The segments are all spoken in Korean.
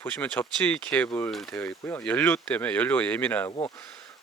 보시면 접지 케이블 되어 있고요. 연료 때문에 연료가 예민하고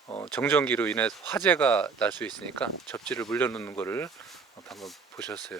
어, 정전기로 인해서 화재가 날 수 있으니까 접지를 물려놓는 거를 어, 방금 보셨어요.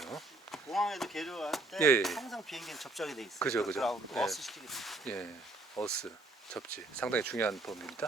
공항에도 계류할 때 예, 예. 항상 비행기는 접촉이 돼 있어요. 그죠, 그죠. 그라운드 예. 버스 시키기. 예, 어스 접지 상당히 중요한 범위입니다.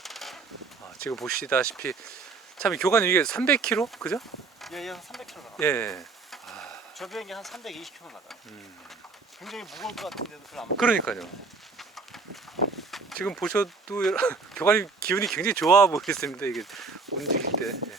아, 지금 보시다시피 참 교관님 이게 300km 그죠? 예, 예, 한 300km 나가. 예. 예. 저 비행기 한 320km 나가. 음, 굉장히 무거울 것 같은데도 별로 안 무거워. 그러니까요. 지금 보셔도 교관님 기운이 굉장히 좋아 보이겠습니다. 이게 움직일 때. 예.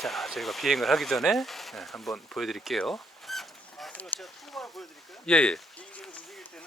자, 저희가 비행을 하기 전에 예, 한번 보여드릴게요. 아, 그리고 제가 투우바를 보여드릴까요? 예, 예. 비행기를 움직일 때는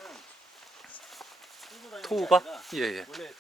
토우바? 예, 예. 원래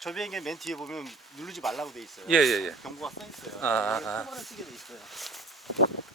저 비행기 맨 뒤에 보면 누르지 말라고 돼 있어요. 예, 예, 예. 경고가 써 있어요. 아, 아, 아. 투우바를 쓰게 돼 있어요.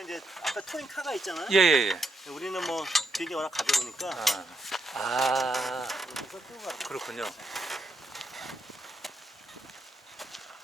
큰 비행기는 이제 아까 토잉 카가 있잖아요. 예, 예, 예. 우리는 뭐 비행기 워낙 가벼우니까 아, 아 그래서 끌고 가는 거예요. 그렇군요.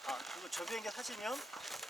아, 그리고 저 비행기 사시면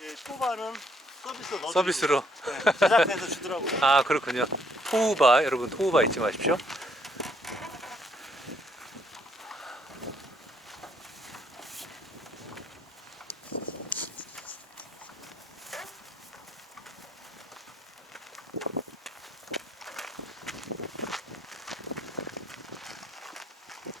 예, 토바는 서비스로 넣어 서비스로. 네, 제작해서 주더라고요. 아, 그렇군요. 토우바, 여러분 토우바 잊지 마십시오.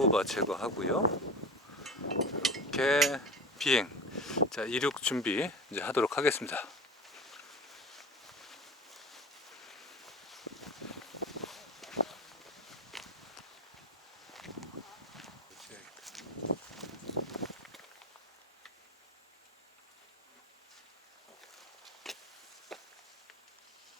자, 토우바 제거하고요. 이렇게 비행. 자, 이륙 준비 이제 하도록 하겠습니다.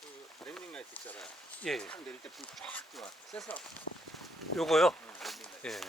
그 랜딩 라이트 있잖아요. 예, 예. 탁 내릴 때 불 쫙 들어와. 쎄서. 요거요. 응, 랜딩 라이트. 예.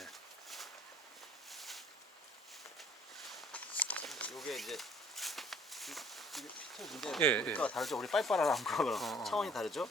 요게 이제 피터인데 예, 우리가 다르죠. 우리 빨빨하는 거랑 어, 어. 차원이 다르죠.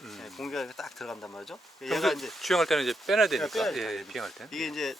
음. 네, 공기가 이렇게 딱 들어간단 말이죠. 얘가 평소에 이제 주행할 때는 이제 빼놔야 되니까. 빼야죠, 예, 예. 비행할 때. 이게 이제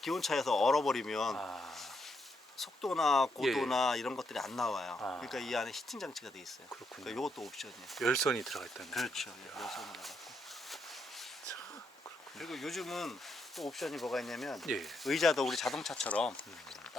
기온 차에서 얼어버리면 아, 속도나 고도나 이런 것들이 안 나와요. 아. 그러니까 이 안에 히팅 장치가 돼 있어요. 그렇군요. 그러니까 이것도 옵션이에요. 열선이 들어가 있다는 거죠. 그렇죠. 예, 열선으로 나갔고. 그리고 요즘은 또 옵션이 뭐가 있냐면 예. 예. 의자도 우리 자동차처럼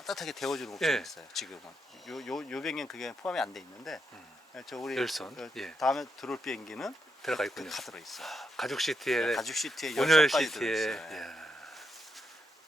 따뜻하게 데워주는 옵션이 예. 있어요. 지금은 요 요 요 비행기는 그게 포함이 안 돼 있는데 음. 저 우리 열선, 그 예. 다음에 들어올 비행기는 들어가 그 있군요. 다 들어 있어요. 가죽 시트에 가죽 시트에 온열 열선까지 시트에 있어요. 예.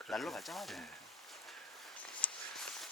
날로 발전하죠. 예.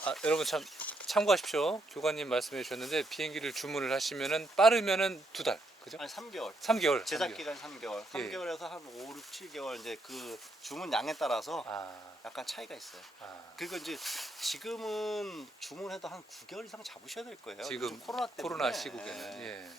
아, 여러분 참 참고하십시오. 교관님 말씀해 주셨는데 비행기를 주문을 하시면은 빠르면은 두 달, 그죠? 아니 3개월. 3개월. 제작 3개월. 기간 3개월. 예. 3개월에서 한 5, 6, 7개월 이제 그 주문 양에 따라서 아, 약간 차이가 있어요. 아, 그리고 이제 지금은 주문해도 한 9개월 이상 잡으셔야 될 거예요. 지금 코로나 때문에. 코로나 시국에는 예.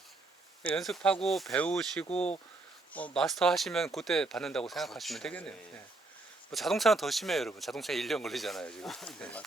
예. 연습하고 배우시고 뭐 마스터 하시면 그때 받는다고 생각하시면 그렇죠. 되겠네요. 예. 예. 뭐 자동차는 더 심해요, 여러분. 자동차 1년 걸리잖아요, 지금. 예.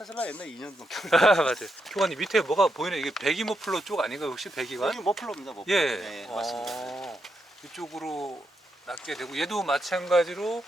테슬라 옛날 2년 넘게 아, 맞아요. 교관님 밑에 뭐가 보이는 이게 배기모플러 쪽 아닌가요, 혹시 배기관? 여기 머플러입니다. 머플러. 예, 네, 맞습니다. 어, 이쪽으로 낮게 되고 얘도 마찬가지로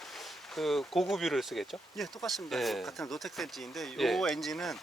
그 고급유를 쓰겠죠? 예, 똑같습니다. 예. 같은 노텍스 엔진인데 이 예. 엔진은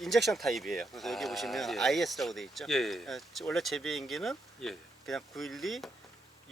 인젝션 타입이에요. 그래서 여기 아, 보시면 예. IS라고 돼 있죠. 예, 예, 예, 원래 제 비행기는 예. 그냥 912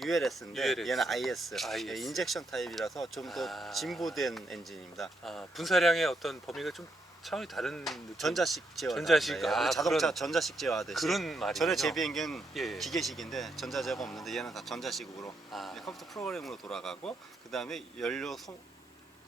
ULS인데 ULS. 얘는 IS. IS. 예, 인젝션 타입이라서 좀 더 아. 진보된 엔진입니다. 아, 분사량의 어떤 범위가 좀 차원이 다른 느낌? 전자식 제어. 전자식, 아, 자동차 그런- 전자식 제어하듯이. 그런 말이죠. 전에 제 비행기는 예, 예. 기계식인데 전자제어가 없는데 얘는 다 전자식으로 아, 예, 컴퓨터 프로그램으로 돌아가고 그 다음에 연료 소,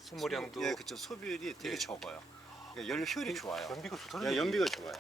소모량도 소, 예, 그쵸 소비율이 되게 예. 적어요. 그러니까 연료 효율이 좋아요. 연비가 좋다는 예, 연비가 좋아요.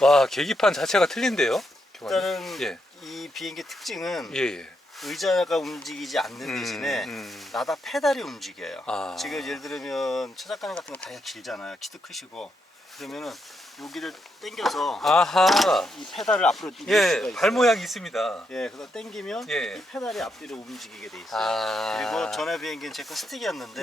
와, 계기판 자체가 틀린데요? 교관님? 일단은 예. 이 비행기 특징은 예, 예. 의자가 움직이지 않는 음, 대신에 음. 나다 페달이 움직여요. 아. 지금 예를 들면 최 작가님 같은 건 다리가 길잖아요. 키도 크시고 그러면은 여기를 당겨서 아하. 이 페달을 앞으로 밀 수가 예, 있어요. 발 모양이 있습니다. 예, 그래서 당기면 예. 이 페달이 앞뒤로 움직이게 돼 있어요. 아. 그리고 전에 비행기는 제거 스틱이었는데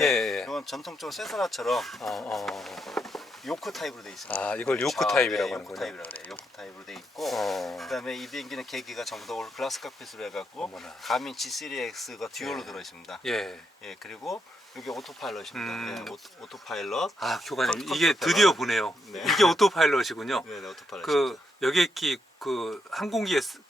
예, 예. 이건 전통적으로 세스나처럼 어, 어. 요크 타입으로 돼 있습니다. 아, 이걸 요크 자, 타입이라고 예, 하는군요. 요크 타입이라고 그래요. 요크 타입으로 돼 있고 어. 그다음에 이 비행기는 계기가 전부 다 올 글라스 칵핏으로 해갖고 어머나. 가민 G3X가 듀얼로 예. 들어 있습니다. 예. 예, 그리고 이게 오토파일럿입니다. 음. 예, 오토, 오토파일럿. 아, 교관님, 컴- 이게 컴퓨터가. 드디어 보네요. 네. 이게 오토파일럿이군요. 네, 네, 오토파일럿. 그 여객기 그 항공기에 쓰-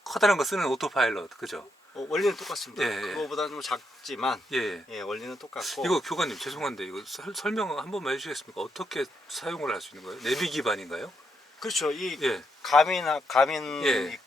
커다란 거 쓰는 오토파일럿, 그죠? 어, 원리는 똑같습니다. 예, 예. 그거보다 좀 작지만 예. 예, 원리는 똑같고 이거 교관님 죄송한데 이거 설, 설명 한 번만 해주시겠습니까? 어떻게 사용을 할 수 있는 거예요? 내비 기반인가요? 그렇죠. 이 예. 가민 가민 예.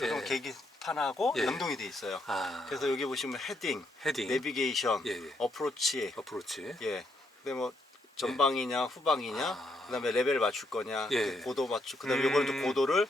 예. 계기판하고 예. 연동이 돼 있어요. 아. 그래서 여기 보시면 헤딩, 헤딩, 내비게이션, 예, 예. 어프로치, 어프로치. 예. 근데 뭐 전방이냐 후방이냐, 아. 그다음에 레벨 맞출 거냐, 예. 그 고도 맞추. 그다음에 음. 요거는 또 고도를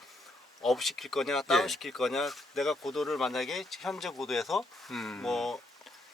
업 시킬 거냐, 다운 예. 시킬 거냐. 내가 고도를 만약에 현재 고도에서 음. 뭐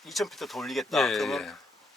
2,000피트 더 올리겠다. 예, 그러면 예.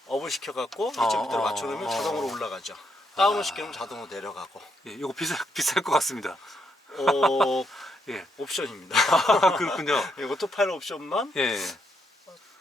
업을 시켜갖고 어, 2,000피트를 어, 맞춰놓으면 어. 자동으로 올라가죠. 다운을 아. 시키면 자동으로 내려가고. 예, 이거 비쌀 비쌀 것 같습니다. 어, 예. 옵션입니다. 아, 그렇군요. 예, 오토파일럿 옵션만 예.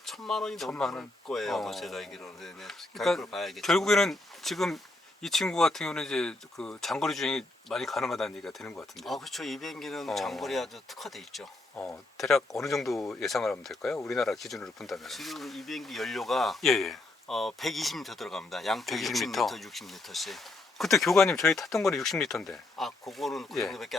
천만 원이 천만 넘을 원? 거예요. 어. 제가 알기로는. 네, 네. 그러니까. 결국에는 지금 이 친구 같은 경우는 이제 그 장거리 주행이 많이 가능하다는 얘기가 되는 것 같은데. 아 그렇죠. 이 비행기는 어. 장거리 아주 특화돼 있죠. 어, 대략 어느 정도 예상을 하면 될까요? 우리나라 기준으로 본다면. 지금 이 비행기 연료가 예, 예. 어, 120m 들어갑니다. 양쪽 120m. 60m, 60m씩. 그때 교관님 저희 탔던 거는 60리터인데. 아, 그거는 그 예. 정도밖에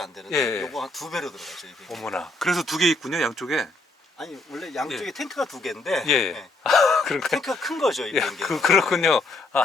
안 되는데 예, 예. 요거 한 두 배로 들어가죠, 이 비행기. 어머나. 그래서 두 개 있군요, 양쪽에. 아니, 원래 양쪽에 예. 탱크가 두 개인데 예. 예. 그런가요? 탱크가 큰 거죠, 이 예, 비행기. 그, 그렇군요. 아,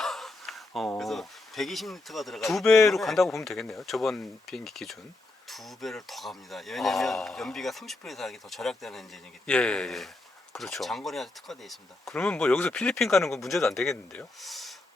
어. 그래서 120m가 들어가기 두 배로 간다고 보면 되겠네요. 저번 비행기 기준. 두 배를 더 갑니다. 왜냐면 아. 연비가 30분 이상이 더 절약되는 엔진이기 예, 때문에 예, 예. 그렇죠. 장거리 아주 특화되어 있습니다. 그러면 뭐 여기서 필리핀 가는 건 문제도 안 되겠는데요?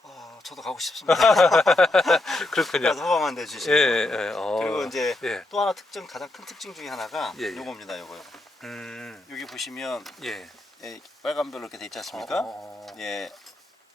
아, 저도 가고 싶습니다. 그렇군요. 허가만 예, 내주시면. 예, 예. 어. 그리고 이제 예. 또 하나 특징 가장 큰 특징 중에 하나가 예, 예. 요겁니다. 요거요. 음. 여기 보시면 예. 예, 빨간별로 이렇게 돼 있지 않습니까? 어. 예,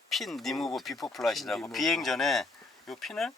핀 리무브 비포 플라이시라고 리무브. 비행 전에 요 핀을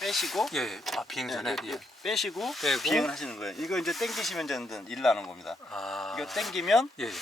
빼시고 예, 예. 아, 비행 전에. 예, 예. 빼시고 빼고. 비행을 하시는 거예요. 이거 이제 땡기시면 이제 일 나는 겁니다. 아. 이거 땡기면 예. 예.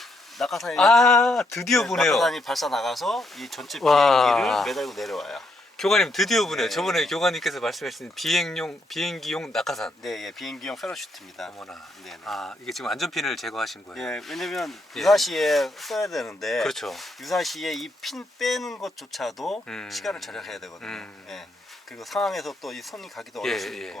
낙하산이 아, 드디어 네, 보네요. 낙하산이 발사 나가서 이 전체 와. 비행기를 매달고 내려와요. 교관님 드디어 보네요. 네. 저번에 교관님께서 말씀하신 비행용 비행기용 낙하산. 네, 예, 비행기용 패러슈트입니다. 어머나. 네, 네. 아, 이게 지금 안전핀을 제거하신 거예요. 예, 왜냐면 예. 유사시에 써야 되는데 그렇죠. 유사시에 이 핀 빼는 것조차도 음. 시간을 절약해야 되거든요. 음. 예. 그리고 상황에서 또 이 손이 가기도 예, 어려울 수 예. 있고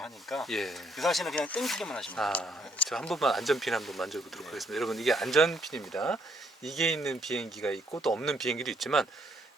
하니까 예. 유사시는 그냥 땡기기만 하시면 아, 돼요. 저한 번만 안전핀 한번 만져보도록 하겠습니다. 여러분 이게 안전핀입니다. 이게 있는 비행기가 있고 또 없는 비행기도 있지만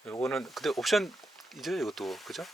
요거는 근데 옵션 이죠 이것도 그죠?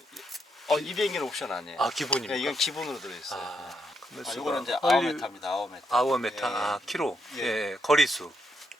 어, 이 비행기는 옵션 아니에요. 아 기본입니다. 네, 이건 기본으로 들어있어요. 아, 아, 이거는 이제 얼리- 아워 메타입니다. 아워 메타. 아워 메타 예. 아 키로 예. 예. 거리수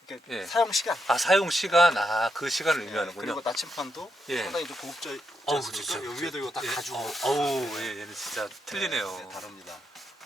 그러니까 예. 사용 시간. 아 사용 시간 아 그 시간을 예, 의미하는군요. 그리고 나침판도 예. 상당히 좀 고급져 어우? 진짜. 여기 위에도 이거 다 예. 가지고. 어, 어우 예, 얘는 진짜 틀리네요. 네, 다릅니다.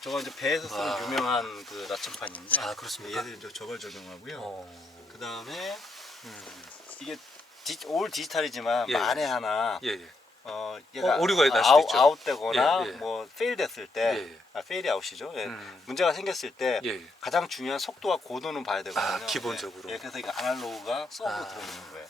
저거 이제 배에서 쓰는 와. 유명한 그 나침판인데. 아, 그렇습니까? 얘들이 이제 저걸 적용하고요. 어, 그 다음에 음, 이게 디, 올 디지털이지만 예, 만에 하나 예, 예. 어, 어, 오류가 날 수도 아웃, 있죠. 아웃되거나 예, 예. 뭐 페일됐을 때, 예, 예. 아, 페일이 아웃이죠. 예. 음. 문제가 생겼을 때 예, 예. 가장 중요한 속도와 고도는 봐야 되거든요. 아, 기본적으로. 예, 예, 그래서 이거 아날로그가 수업으로 아. 들어있는 거예요.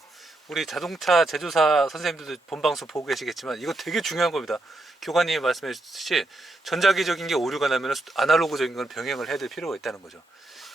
우리 자동차 제조사 선생님들도 본방송 보고 계시겠지만 이거 되게 중요한 겁니다. 교관님이 말씀하셨듯이 전자기적인 게 오류가 나면 아날로그적인 건 병행을 해야 될 필요가 있다는 거죠.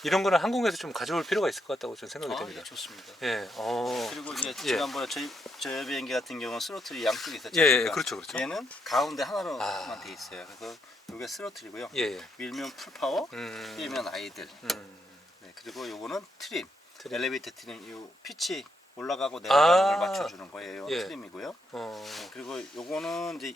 이런 거는 항공에서 좀 가져올 필요가 있을 것 같다고 저는 생각이 아, 됩니다. 예, 좋습니다. 예, 어, 그리고 이제 예. 지난번에 저희 저 비행기 같은 경우는 스로틀이 양쪽에 있었죠. 예, 예, 그렇죠, 그렇죠. 얘는 가운데 하나로만 아. 돼 있어요. 그래서 이게 스로틀이고요. 예, 예. 밀면 풀 파워, 음, 빼면 아이들. 음, 네, 그리고 요거는 트림. 트림. 엘리베이터 트림. 요 피치 올라가고 내려가는 아. 걸 맞춰 주는 거예요. 예. 트림이고요. 어, 그리고 요거는 이제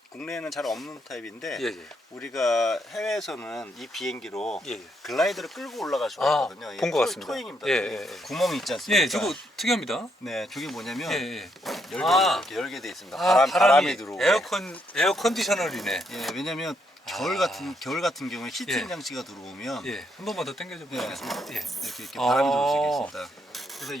국내에는 잘 없는 타입인데 예, 예, 우리가 해외에서는 이 비행기로 예, 예. 글라이더를 끌고 올라갈 수가 아, 있거든요. 본것 토- 같습니다. 토잉입니다. 예, 토잉. 예, 예. 구멍이 있지 않습니까? 예, 저거 특이합니다. 네, 저게 뭐냐면 예, 예. 열게 아. 이렇게 열게 돼 있습니다. 아, 바람, 바람이 들어오게. 에어컨 에어 컨디셔널이네. 예, 왜냐면 겨울 아. 같은 겨울 같은 경우에 히팅 예. 장치가 들어오면 예, 한 번만 더 당겨줘 보시겠습니다. 예. 이렇게, 이렇게 아. 바람이 들어올 수 있습니다. 그래서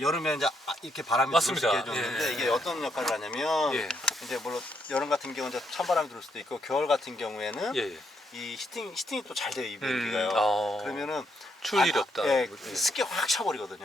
여름에 이제 아- 이렇게 바람이 맞습니다. 들어올 수 있게 해줬는데 예. 이게 어떤 역할을 하냐면 예. 이제 물론 여름 같은 경우는 이제 찬바람이 들어올 수도 있고 겨울 같은 경우에는 예. 예. 이 히팅 히팅이 또 잘 돼요 이 음, 벨기가요. 어. 그러면은 추울 일이 아, 없다. 예, 예. 습기가 확 차버리거든요.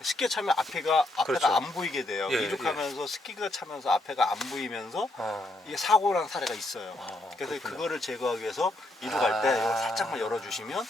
습기가 차면 앞에가 앞에가 그렇죠. 안 보이게 돼요. 예, 이륙하면서 습기가 차면서 앞에가 안 보이면서 어. 이게 사고 난 사례가 있어요. 아, 그래서 그렇구나. 그거를 제거하기 위해서 이륙할 때 아. 이거 살짝만 열어주시면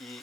이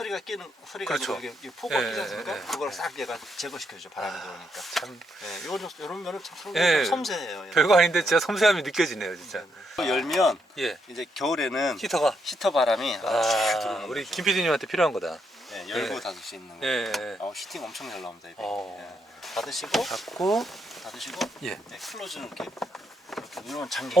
소리가 끼는 소리가 그렇죠. 이게 포가 예, 끼지 않습니까? 예, 예. 그걸 싹 얘가 제거시켜주죠 바람이 들어오니까. 참 예, 요런 요런 면은 참 예. 상당히 섬세해요. 예. 별거 아닌데 진짜 섬세함이 느껴지네요, 진짜. 열면 예. 이제 겨울에는 히터가 히터 바람이 쫙 아, 들어오는 우리 거죠. 김 PD님한테 필요한 거다. 예, 열고 예. 닫을 수 있는 거. 예. 예. 어, 히팅 엄청 잘 나옵니다. 이거. 어. 예. 닫으시고 잡고 닫으시고 예. 네, 클로즈는 이렇게 이렇게 누르면. 어,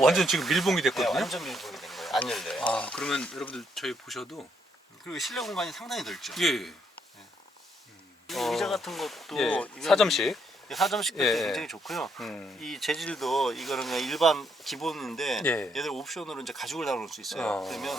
완전 지금 밀봉이 네, 됐거든요. 완전 밀봉이 된 거예요. 안 열려요. 아, 그러면 여러분들 저희 보셔도 그리고 실내 공간이 상당히 넓죠. 예. 예. 이 어. 의자 같은 것도 예. 이건 4점씩. 이 사점식도 예, 예. 굉장히 좋고요. 음. 이 재질도 이거는 그냥 일반 기본인데 예. 얘들 옵션으로 이제 가죽을 달아놓을 수 있어요. 어. 그러면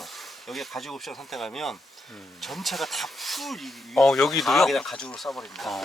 여기 가죽 옵션 선택하면 음. 전체가 다풀 어, 여기도요? 다 그냥 가죽으로 써버립니다. 어.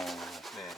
네.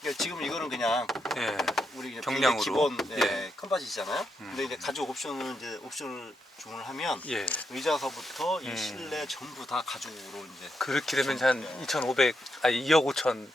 그러니까 지금 이거는 그냥 예. 우리 그냥 경량으로? 기본 네, 예. 큰 바지잖아요. 음. 근데 이제 가죽 옵션을 이제 옵션을 주문을 하면 예. 의자서부터 이 음. 실내 전부 다 가죽으로 이제 그렇게 되면 한 2,500, 아니 2억 5천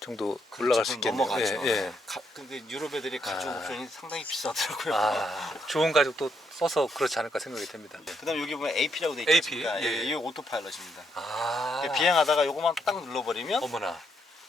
정도 올라갈 수 그렇죠. 있겠네요. 넘어가죠. 예. 예. 가, 근데 유럽 애들이 가죽 아. 옵션이 상당히 비싸더라고요. 아, 좋은 가죽도 써서 그렇지 않을까 생각이 됩니다. 그다음 에 여기 보면 AP라고 돼 AP, 않습니까? 예. 예, 이거 오토파일럿입니다. 아. 이게 비행하다가 요거만 딱 눌러버리면 어머나.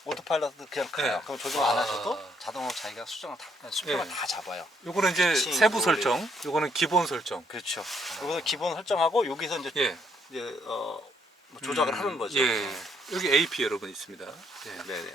오토파일럿도 그냥 가요. 네. 그럼 조정 안 아. 하셔도 자동으로 자기가 수정을 다 수평을 예. 다 잡아요. 요거는 이제 피칭, 세부 롤. 설정, 요거는 기본 설정. 그렇죠. 여기서 기본 설정하고 여기서 이제 예. 이제 어, 뭐 조작을 음, 하는 거죠. 예. 여기 AP 여러분 있습니다. 예. 네네.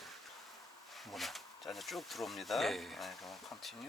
어머나. 자 이제 쭉 들어옵니다. 예. 네, 그럼 컨티뉴.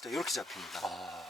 자 이렇게 잡힙니다. 아.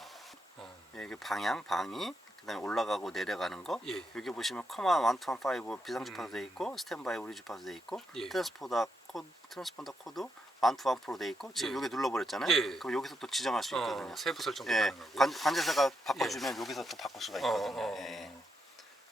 어. 예, 이게 방향, 방위, 그다음에 올라가고 내려가는 거. 예. 여기 보시면 커만 125 비상주파수 음. 돼 있고 스탠바이 우리 주파수 돼 있고 예. 트랜스포더 코드 트랜스폰더 코드 1 프로 돼 있고 지금 예. 여기 눌러버렸잖아요. 예. 그럼 여기서 또 지정할 수 있거든요. 어, 세부 설정도 예, 가능하고. 관, 관제사가 바꿔주면 여기서 또 바꿀 수가 어, 있거든요. 어, 예. 어.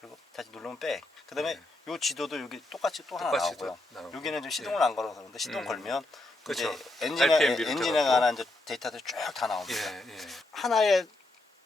그리고 다시 누르면 백. 그다음에 예. 요 지도도 여기 똑같이 또 하나 똑같이 나오고요. 또 나오고. 여기는 좀 시동을 예. 안 걸어서 그런데 시동 음. 걸면 그렇죠. 엔진에 엔진에 들어가고. 관한 이제 데이터들이 쭉 다 나옵니다. 예, 예. 하나에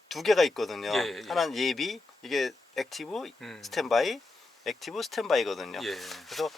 두 개가 있거든요. 예, 예. 하나는 예비, 이게 액티브, 음. 스탠바이, 액티브, 스탠바이거든요. 예. 그래서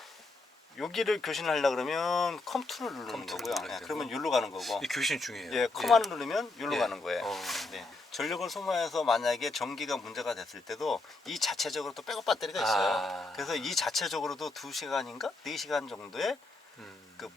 여기를 교신을 하려 그러면 컴2를 누르는 컴2를 거고요. 눌러야 예, 되고. 그러면 율로 가는 거고. 이 교신 중요해요. 예, 커만을 누르면 율로 예. 가는 거예요. 어. 네. 전력을 소모해서 만약에 전기가 문제가 됐을 때도 이 자체적으로 또 백업 배터리가 있어요. 아. 그래서 이 자체적으로도 2시간인가 4시간 정도의 음. 그 어,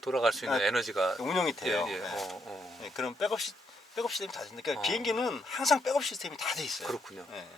돌아갈 수 있는 아, 에너지가 운영이 예, 돼요. 예. 네. 어, 어. 네, 그런 백업 시 백업 시스템이 다 있는데 그러니까 어. 비행기는 항상 백업 시스템이 다 돼 있어요. 그렇군요. 네.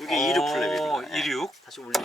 이게 어, 이륙 플랩입니다. 네. 이륙. 다시 올리고.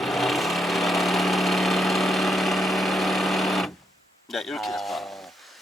네, 이렇게 아. 잡아.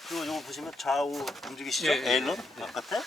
그리고 이거 보시면 좌우 움직이시죠? 예, 예, 예. 바깥에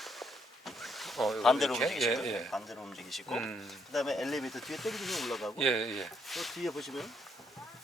어, 반대로 이렇게? 움직이시고 예, 예. 반대로 움직이시고 음. 그다음에 엘리베이터 뒤에 당기면 올라가고 예, 예. 또 뒤에 보시면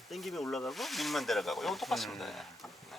당기면 올라가고 밀면 내려가고 이건 똑같습니다. 음. 네.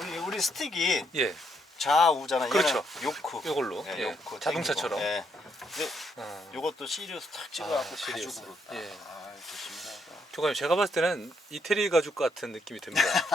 우리 우리 스틱이 예. 좌우잖아요. 그렇죠. 요크. 요걸로. 예, 예. 요크. 자동차처럼. 예. 근데 어. 요것도 시리우스 탁 찍어갖고 아, 시리우스. 가죽으로. 예. 아, 조심해라. 조금 제가 봤을 때는 이태리 가죽 같은 느낌이 듭니다.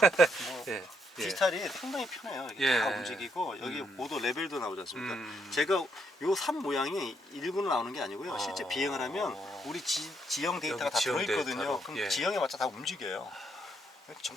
뭐 예. 예. 디지털이 상당히 편해요. 이게 예. 다 움직이고 여기 음. 고도 레벨도 나오지 않습니까? 음. 제가 요 산 모양이 일부는 나오는 게 아니고요. 실제 어. 비행을 하면 우리 지, 지형 데이터가 여기 다 지형 들어있거든요. 데이터로. 그럼 예. 지형에 맞춰 다 움직여요.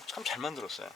참 잘 만들었어요.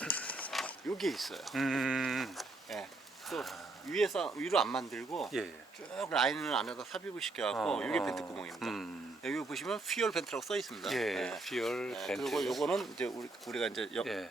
여기에 있어요. 음. 예. 또 위에서 위로 안 만들고 예. 예. 쭉 라인을 안에다 삽입을 시켜갖고 어, 여기 어. 벤트 구멍입니다. 음. 여기 보시면 퓨얼 벤트라고 써 있습니다. 예. 피얼 예, 벤트. 그리고 요거는 이제 우리, 우리가 이제 역, 예.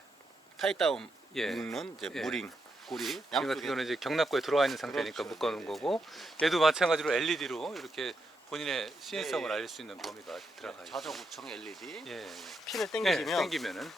타이다운 예. 묶는 이제 예. 무링 고리 지금 같은 경우는 이제 경납고에 들어와 있는 상태니까 그렇죠. 묶어놓은 예, 거고 얘도 마찬가지로 LED로 이렇게 본인의 시인성을 예, 예. 알릴 수 있는 범위가 들어가 있죠. 좌적 우청 LED 예. 핀을 예. 당기시면 당기면은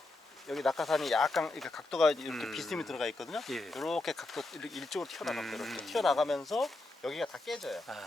여기 낙하산이 약간 이렇게 각도가 이렇게 음. 비스듬히 들어가 있거든요. 예. 이렇게 각도 이렇게 일쪽으로 튀어나갑니다. 음. 이렇게 튀어나가면서 여기가 다 깨져요. 아.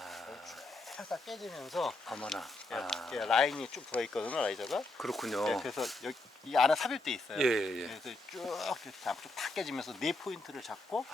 쫙 깨지면서 어머나. 예, 아, 예, 라인이 쭉 들어있거든요 라이저가 그렇군요. 예, 그래서 여기 이 안에 삽입돼 있어요 예, 예, 예. 그래서 쭉 이렇게 다 깨지면서 네 포인트를 잡고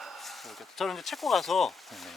이렇게 저는 이제 체코 가서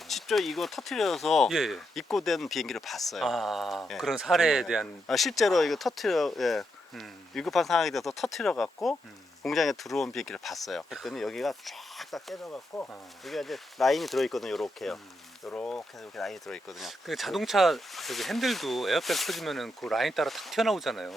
직접 이거 터트려서 예, 예. 입고된 비행기를 봤어요 아, 예. 그런 사례에 정말. 대한 아, 실제로 이거 터트려 예, 음, 위급한 상황이 돼서 터트려 갖고 음. 공장에 들어온 비행기를 봤어요 그랬더니 여기가 쫙 다 깨져 갖고 어. 여기가 이제 라인이 들어 있거든요 요렇게요 음. 요렇게 이렇게 라인이 들어 있거든요 그 자동차 저기 핸들도 에어백 터지면은 그 라인 따라 탁 튀어나오잖아요.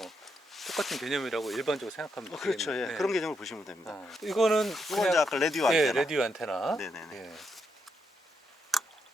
똑같은 개념이라고 일반적으로 생각하면 어, 그렇죠 예. 되겠네. 그런 개념을 보시면 됩니다 어. 이거는 이건 그냥 아까 레디오 예, 안테나 라디오 안테나. 네네네. 예.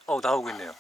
어 나오고 있네요.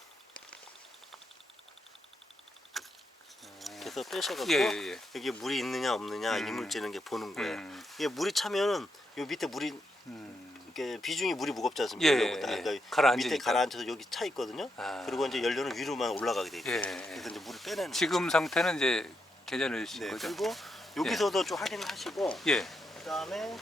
그래서 빼셔갖고 예, 예, 예. 여기 물이 있느냐 없느냐 음. 이물질 있는 게 보는 거예요. 음, 이게 물이 차면은 요 밑에 물이 음. 이렇게 비중이 물이 무겁지 않습니까? 예, 여기보다. 예. 그러니까 가라앉으니까. 밑에 가라앉아서 여기 차 있거든요. 아. 그리고 이제 연료는 위로만 올라가게 돼 있어요. 예. 그래서 이제 물을 빼내는 지금 상태는 이제 거죠. 네. 거죠? 그리고 여기서도 좀 확인을 하시고 예. 그다음에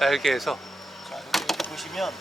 날개에서. 자, 여기 보시면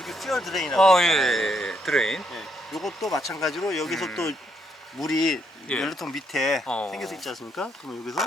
여기 퓨얼 드레인이라고 어, 예. 예, 예. 드레인. 예. 요것도 마찬가지로 여기서 음. 또 물이 예. 연료통 밑에 어. 생겨서 있지 않습니까? 그럼 여기서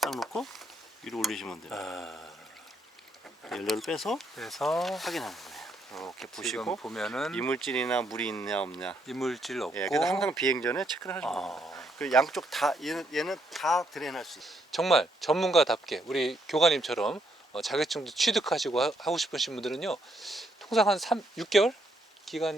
딱 놓고 위로 올리시면 돼요. 아, 연료를 빼서 그래서 확인하는 거예요. 이렇게 지금 보시고 보면은 이물질이나 물이 있냐 없냐. 이물질 없고. 예, 그래서 항상 비행 전에 체크를 하시면 돼요. 아, 그 양쪽 다 얘는, 얘는 다 드레인할 수 있어요. 정말 전문가답게 우리 교관님처럼 어, 자격증도 취득하시고 하- 하고 싶으신 분들은요 통상 한 3, 6개월 기간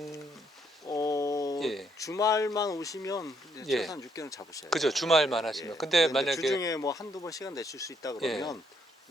어, 예. 주말만 오시면 이제 예. 최소한 6개월 잡으셔야 그죠 돼요. 주말만 하시면 예. 근데 만약에 예. 주중에 뭐 한두 번 시간 내실 수 있다 그러면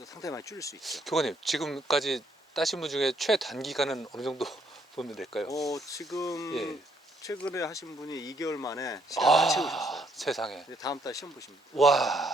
상당히 많이 줄일 수 있죠. 교관님 지금까지 따신 분 중에 최단기간은 어느 정도 보면 될까요? 어, 지금 예. 최근에 하신 분이 2개월 만에 시간 아다 채우셨어요. 세상에 이제 다음 달 시험 돼요. 와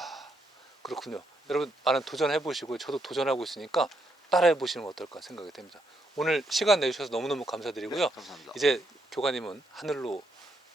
그렇군요 여러분 많은 도전해 보시고 저도 도전하고 있으니까 따라해 보시는 건 어떨까 생각이 됩니다 오늘 시간 내주셔서 너무너무 감사드리고요 네, 감사합니다. 이제 교관님은 하늘로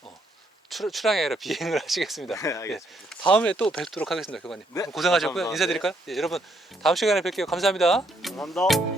어, 출, 출항이 아니라 비행을 하시겠습니다 네, 예, 알겠습니다. 다음에 또 뵙도록 하겠습니다 교관님 네, 고생하셨고요 감사합니다. 인사드릴까요? 예, 여러분 다음 시간에 뵐게요 감사합니다 감사합니다.